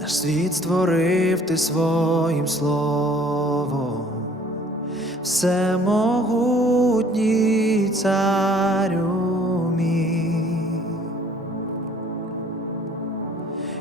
Наш світ створив ти своїм словом, всемогутній царю мій,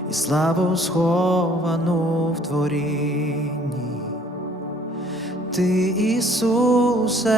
і славу сховану в творінні. Ти, Ісусе,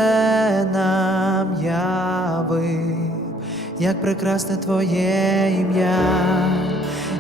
нам явив, як прекрасне Твоє ім'я,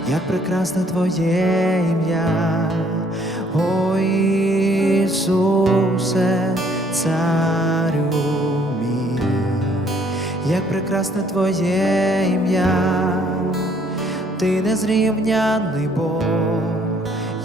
як прекрасне Твоє ім'я, о Ісусе, царю мій, як прекрасне Твоє ім'я, ти незрівняний Бог,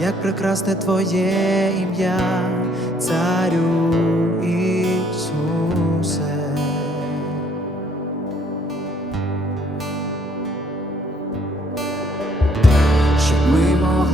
як прекрасне Твоє ім'я, царю Ісусе.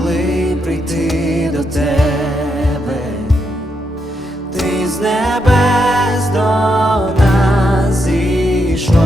Могли прийти до Тебе, Ти з небес до нас зійшов.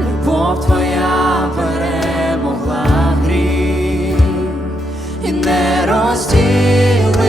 Любов твоя перемогла гріх і не розділить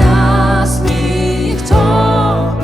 нас ніхто,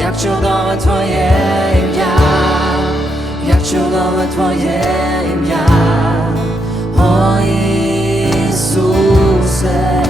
як чудове твоє ім'я, як чудове твоє ім'я, о Ісусе,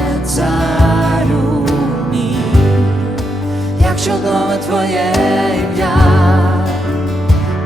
як чудове твоє ім'я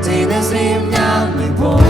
ти незрівняний Бог,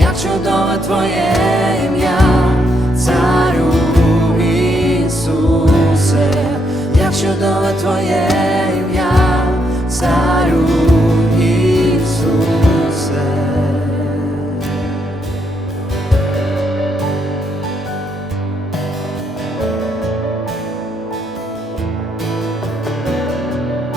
як чудове твоє ім'я, царю Ісусе, як чудове твоє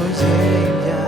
твоє ім'я.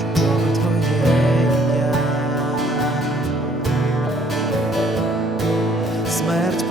Чудове твоє ім'я. Смерть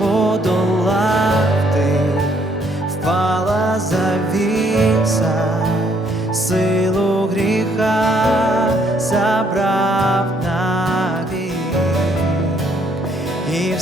силу гріха забрав навік і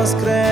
nós cremos.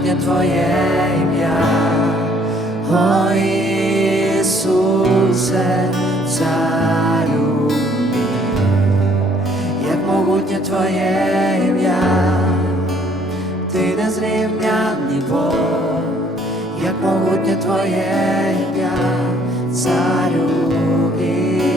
Могутнє Твоє ім'я, о Ісусе, царю мій. Як могутнє твоє ім'я, ти незрівняний Бог, як могутнє твоє ім'я, царю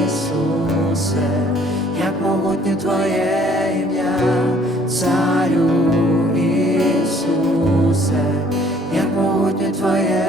Ісусе, як могутнє твоє царю